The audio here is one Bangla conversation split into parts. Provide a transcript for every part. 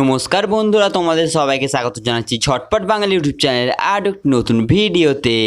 নমস্কার বন্ধুরা, তোমাদের সবাইকে স্বাগত জানাচ্ছি ছটপট বাঙালি ইউটিউব চ্যানেল আর নতুন ভিডিওতে।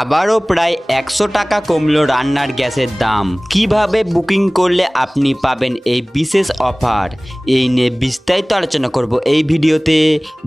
আবারও প্রায় একশো টাকা কমলো রান্নার গ্যাসের দাম। কীভাবে বুকিং করলে আপনি পাবেন এই বিশেষ অফার? এই নিয়ে বিস্তারিত আলোচনা করব এই ভিডিওতে।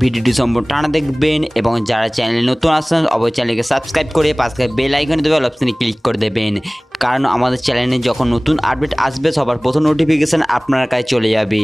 ভিডিওটি সম্পূর্ণ টানা দেখবেন এবং যারা চ্যানেলে নতুন আসছেন, অবশ্যই চ্যানেলকে সাবস্ক্রাইব করে পাশে বেল আইকনে দেবে অপশানে ক্লিক করে দেবেন। কারণ আমাদের চ্যানেলে যখন নতুন আপডেট আসবে, সবার প্রথম নোটিফিকেশন আপনার কাছে চলে যাবে।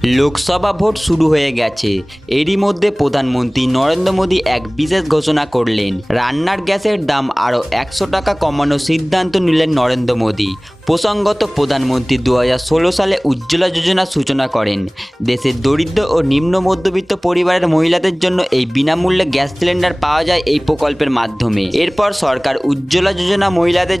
লোকসভা ভোট শুরু হয়ে গেছে। এরই মধ্যে প্রধানমন্ত্রী নরেন্দ্র মোদী এক বিশেষ ঘোষণা করলেন, রান্নার গ্যাসের দাম আরও একশো টাকা কমানোর সিদ্ধান্ত নিলেন নরেন্দ্র মোদী। প্রসঙ্গত প্রধানমন্ত্রী দু হাজার ষোলো সালে উজ্জ্বলা যোজনা সূচনা করেন। দেশের দরিদ্র ও নিম্ন মধ্যবিত্ত পরিবারের মহিলাদের জন্য এই বিনামূল্যে গ্যাস সিলিন্ডার পাওয়া যায় এই প্রকল্পের মাধ্যমে। এরপর সরকার উজ্জ্বলা যোজনা মহিলাদের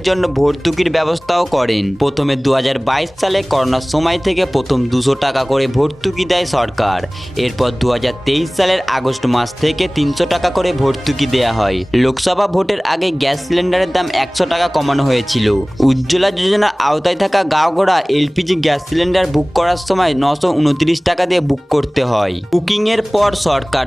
জন্য ভর্তুকির ব্যবস্থাও করেন। প্রথমে দু হাজার বাইশ সালে করোনার সময় থেকে প্রথম দুশো টাকা করে ভর্তুকি দেয় সরকার। এরপর দু হাজার তেইশ সালের আগস্ট মাস থেকে তিনশো টাকা করে ভর্তুকি দেয়া হয়। লোকসভা ভোটের আগে গ্যাস সিলিন্ডারের দাম একশো টাকা কমানো হয়েছিল। উজ্জ্বলা যোজনার আওতায় থাকা গাঁওগড়া এলপিজি গ্যাস সিলিন্ডার বুক করার সময় নশো উনত্রিশ টাকা দিয়ে বুক করতে হয়। বুকিং এর পর সরকার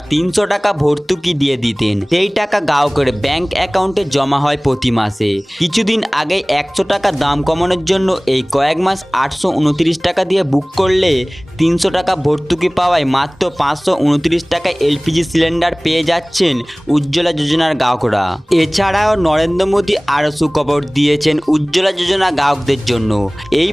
তিনশো টাকা ভর্তুকি দিয়ে দিতেন। সেই টাকা গাঁও করে ব্যাংক অ্যাকাউন্টে জমা হয় প্রতি মাসে। কিছুদিন আগে একশো টাকা দাম কমানোর জন্য এই কয়েক মাস আটশো উনত্রিশ টাকা দিয়ে বুক করলে তিনশো টাকা ভর্তুকি পাওয়ায় মাত্র পাঁচশো উনত্রিশ টাকায় এলপিজি সিলিন্ডার পেয়ে যাচ্ছেন উজ্জ্বলা যোজনার গ্রাহকরা। এছাড়াও নরেন্দ্র মোদী আরও সুখবর দিয়েছেন উজ্জ্বলা যোজনা গ্রাহকদের জন্য। এই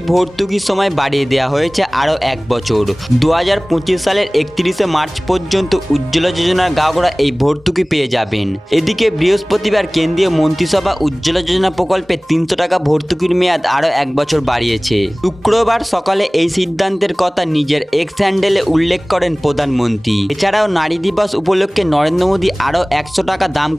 ভর্তুকির সময় বাড়িয়ে দেওয়া হয়েছে আরও এক বছর। দু হাজার পঁচিশ সালের একত্রিশে মার্চ পর্যন্ত উজ্জ্বলা যোজনার গ্রাহকরা এই ভর্তুকি পেয়ে যাবেন। এদিকে বৃহস্পতিবার কেন্দ্রীয় মন্ত্রিসভা উজ্জ্বলা যোজনা প্রকল্পে তিনশো টাকা ভর্তুকির মেয়াদ আরও এক বছর বাড়িয়েছে। শুক্রবার সকালে এই সিদ্ধান্তের কথা নিজের এক্স হ্যান্ডেলে উল্লেখ করেন প্রধানমন্ত্রী। এছাড়াও নারী দিবস উপলক্ষে নরেন্দ্র মোদী আরও একশো টাকা দাম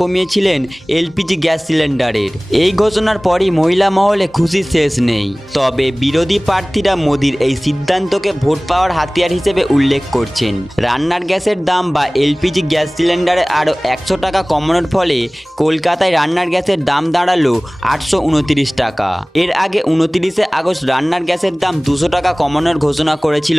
কমিয়েছিলেন এলপিজি গ্যাস সিলিন্ডারের। এই ঘোষণার পরই মহিলা মহলে খুশি শেষ নেই। তবে বিরোধী প্রার্থীরা মোদীর এই সিদ্ধান্তকে ভোট পাওয়ার হাতিয়ার হিসেবে উল্লেখ করছেন। রান্নার গ্যাসের দাম বা এলপিজি গ্যাস সিলিন্ডারে আরও একশো টাকা কমানোর ফলে কলকাতায় রান্নার গ্যাসের দাম দাঁড়াল আটশো উনত্রিশ টাকা এর আগে উনত্রিশে আগস্ট রান্নার গ্যাসের দাম দুশো টাকা কমানোর ঘোষণা করেছিল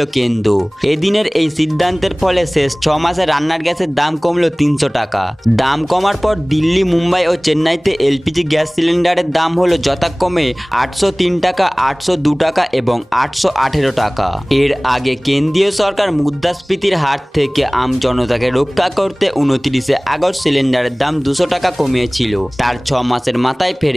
কেন্দ্র এদিনের এই সিদ্ধান্তের ফলে শেষ ছ মাসে রান্নার গ্যাসের দাম কমলো তিনশো টাকা। দাম কমার পর দিল্লি, মুম্বাই ও চেন্নাইতে এলপিজি গ্যাস সিলিন্ডারের দাম হলো যথাক্রমে আটশো তিন টাকা, আটশো দু টাকা এবং আটশো আঠেরো টাকা। এর আগে কেন্দ্রীয় সরকার মুদ্রাস্ফীতির হার থেকে আম জনতাকে রক্ষা করতে উনত্রিশে আগস্ট সিলিন্ডারের দাম দুশো টাকা কমিয়েছিল। তার ছ মাসের মাথায় ফের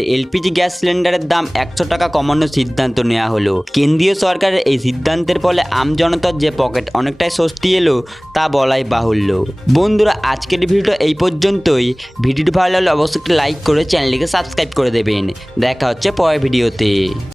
এলপিজি গ্যাস সিলিন্ডারের দাম একশো টাকা কমানোর সিদ্ধান্ত নেওয়া হলো। কেন্দ্রীয় সরকারের এই সিদ্ধান্তের ফলে আমজনতার যে পকেট অনেকটাই স্বস্তি এলো, তা বলাই বাহুল্য। বন্ধুরা, আজকের ভিডিওটা এই পর্যন্তই। ভিডিওটি ভালো লাগলে অবশ্যই লাইক করে চ্যানেলটিকে সাবস্ক্রাইব করে দেবেন। দেখা হচ্ছে পরের ভিডিওতে।